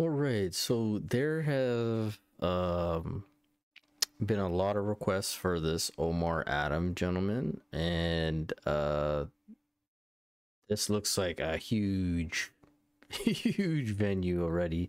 All right, so there have um, been a lot of requests for this Omer Adam gentleman, and uh, this looks like a huge, huge venue already,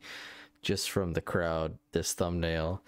just from the crowd. This thumbnail,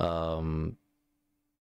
um,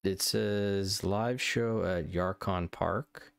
it says live show at Yarkon Park.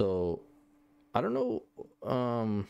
So, I don't know. Um,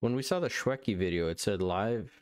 when we saw the Shweki video, it said live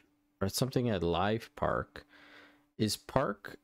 or something at Live Park. Is Park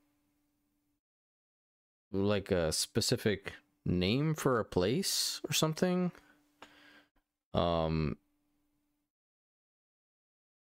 like a specific name for a place or something? Um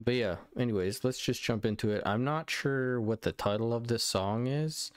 but yeah, anyways, let's just jump into it. I'm not sure what the title of this song is.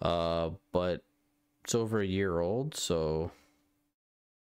Uh but it's over a year old, so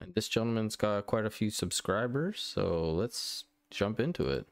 and this gentleman's got quite a few subscribers, so let's jump into it.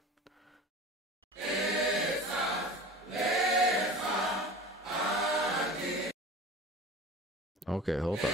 Okay, hold on.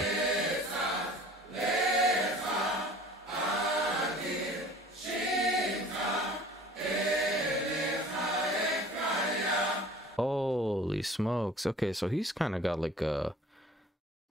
Holy smokes. Okay, so he's kind of got like a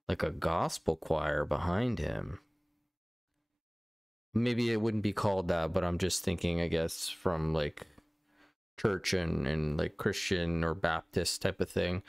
like a gospel choir behind him maybe it wouldn't be called that, but I'm just thinking, I guess, from like church and, and like Christian or Baptist type of thing.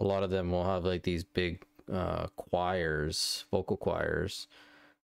A lot of them will have like these big uh, choirs, vocal choirs.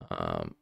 Um,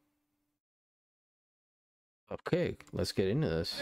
okay, let's get into this.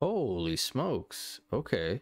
Holy smokes. Okay.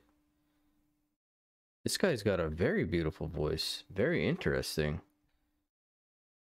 This guy's got a very beautiful voice. Very interesting.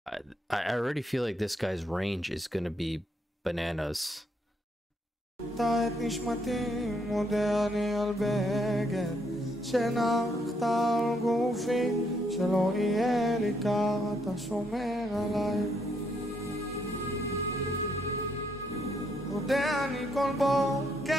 I, I already feel like this guy's range is going to be bananas. שנחת על גופי, שלא יהיה לי קר, אתה שומר עליי. מודה אני כל בוקר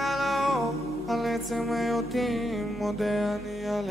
על האור, על עצם היותי, מודה אני על...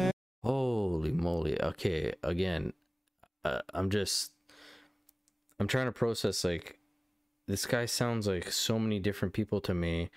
Holy moly. Okay, again, uh, I'm just... I'm trying to process, like, this guy sounds like so many different people to me,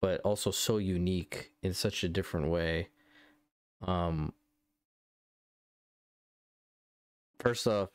but also so unique in such a different way. Um, first off,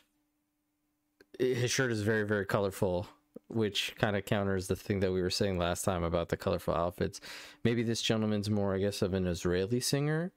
his shirt is very, very colorful which kind of counters the thing that we were saying last time about the colorful outfits. Maybe this gentleman's more, I guess, of an Israeli singer.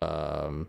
Um,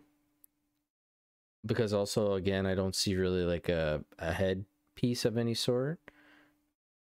because also, again, I don't see really like a, a head piece of any sort.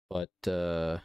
But, uh,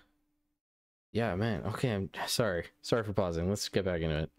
yeah, man. Okay, I'm sorry. Sorry for pausing. Let's get back into it.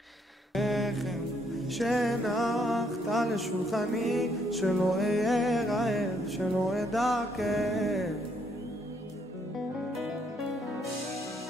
שהנחת לשולחני, שלא אהיה רעב, שלא אדכא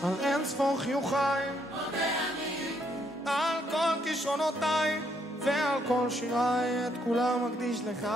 על אין ספור חיוכיי, על כל כישרונותיי, ועל כל שיריי, את כולם מקדיש לך.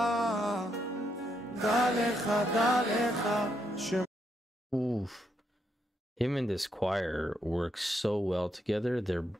דע לך, דע לך, ש... Oof. Him and this choir work so well together. They're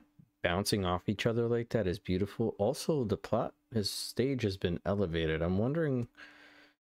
bouncing off each other like that is beautiful. Also, the plot, his stage has been elevated. I'm wondering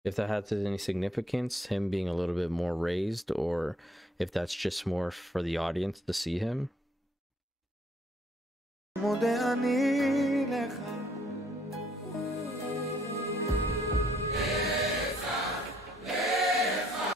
if that has any significance, him being a little bit more raised, or if that's just more for the audience to see him.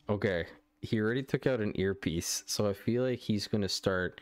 Okay, he already took out an earpiece, so I feel like he's going to start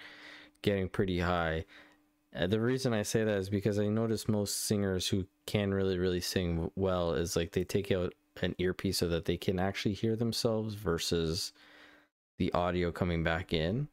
getting pretty high. Uh, the reason I say that is because I notice most singers who can really, really sing well is like they take out an earpiece so that they can actually hear themselves versus the audio coming back in.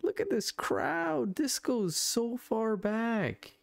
Look at this crowd. This goes so far back.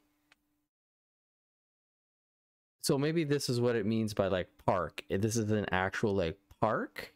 So maybe this is what it means by like park. This is an actual like park.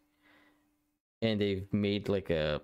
And they've made like a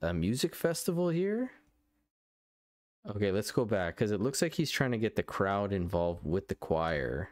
a music festival here. Okay, let's go back because it looks like he's trying to get the crowd involved with the choir.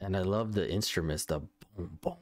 And I love the instruments, the boom, boom.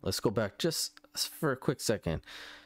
Let's go back just for a quick second.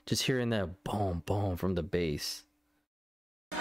Just hearing that boom, boom from the bass. Boom,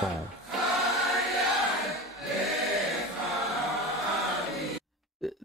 boom.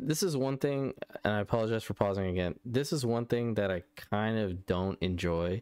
This is one thing and i apologize for pausing again. This is one thing that i kind of don't enjoy.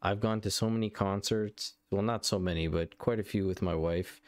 I've gone to so many concerts well not so many but quite a few with my wife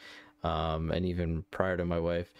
um, and even prior to my wife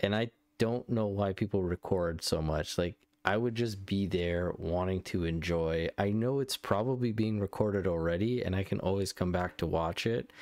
and i don't know why people record so much. Like i would just be there wanting to enjoy. I know it's probably being recorded already and i can always come back to watch it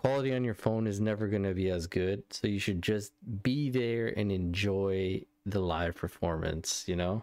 quality on your phone is never going to be as good so you should just be there and enjoy the live performance you know?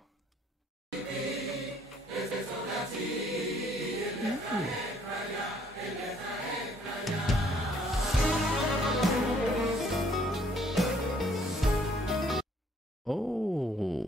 Oh.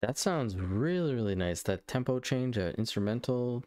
That sounds really really nice. That tempo change that instrumental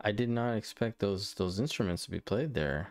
I did not expect those those instruments to be played there.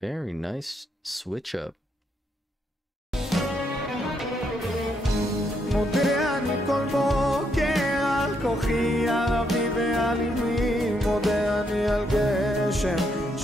Very nice switch up.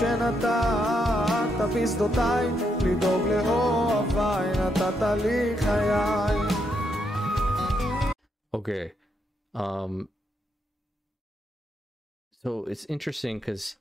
שנתת בשדותיי, לדאוג לאוהביי, נתת לי חיי. Okay. Um, so it's interesting because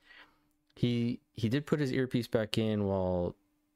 he he did put his earpiece back in while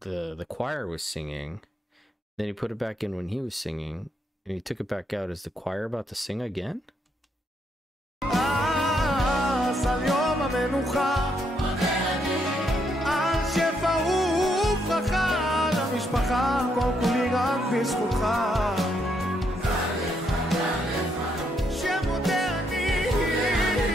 the the choir was singing. Then he put it back in when he was singing, and he took it back out. Is the choir about to sing again?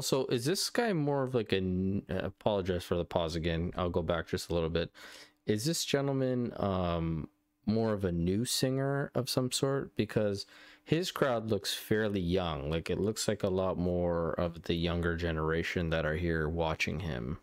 Also, is this guy more of like a? Uh, apologize for the pause again. I'll go back just a little bit. Is this gentleman um more of a new singer of some sort? Because his crowd looks fairly young. Like it looks like a lot more of the younger generation that are here watching him.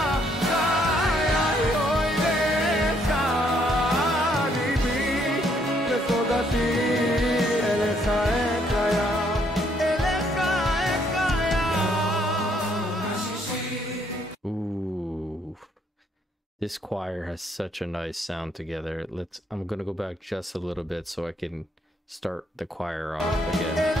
This choir has such a nice sound together. Let's I'm gonna go back just a little bit so I can start the choir off again.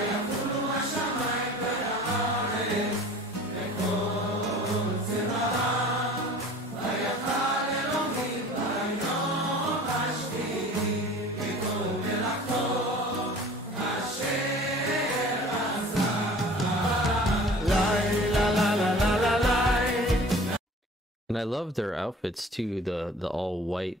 Love their outfits too, the the all white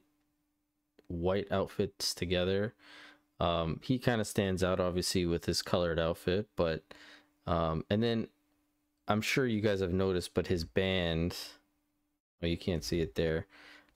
white outfits together. Um he kind of stands out obviously with his colored outfit, but um and then I'm sure you guys have noticed but his band well you can't see it there.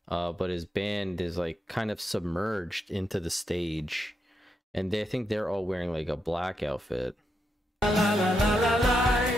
Uh but his band is like kind of submerged into the stage and they I think they're all wearing like a black outfit. La, la, la,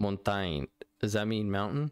Montaigne. Does that mean mountain?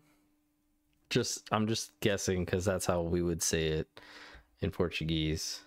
Just I'm just guessing because that's how we would say it in Portuguese.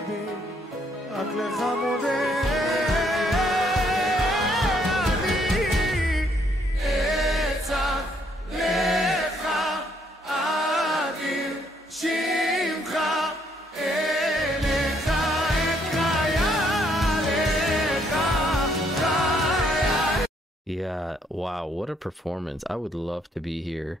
Wow, what a performance. I would love to be here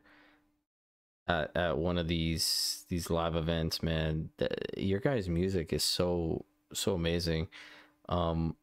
at, at one of these these live events, man. The, your guys' music is so so amazing. Um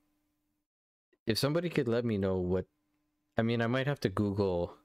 if somebody could let me know what I mean, I might have to Google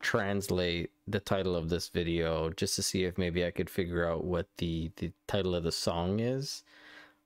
translate the title of this video just to see if maybe I could figure out what the the title of the song is.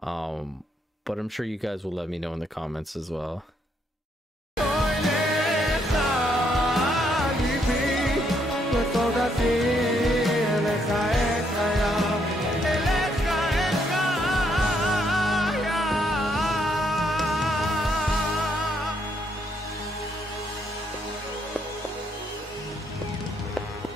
Um but I'm sure you guys will let me know in the comments as well.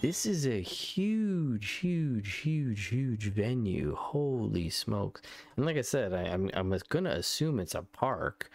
This is a huge, huge, huge, huge venue. Holy smokes! And like I said, I, I'm I'm gonna assume it's a park,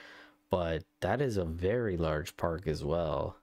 but that is a very large park as well.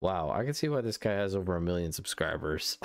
Wow, I can see why this guy has over a million subscribers.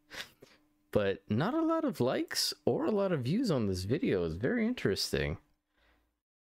but not a lot of likes or a lot of views on this video is very interesting.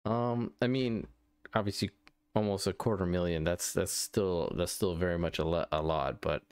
Um, I mean, obviously almost a quarter million. That's that's still that's still very much a lot, a lot, but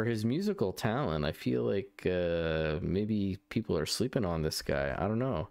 for his musical talent, I feel like uh, maybe people are sleeping on this guy. I don't know.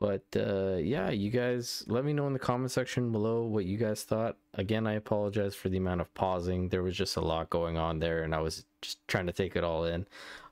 But uh, yeah, you guys let me know in the comment section below what you guys thought. Again, I apologize for the amount of pausing. There was just a lot going on there and I was just trying to take it all in.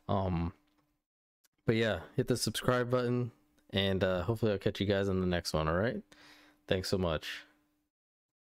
Um, but yeah, hit the subscribe button and uh, hopefully I'll catch you guys in the next one. All right. Thanks so much.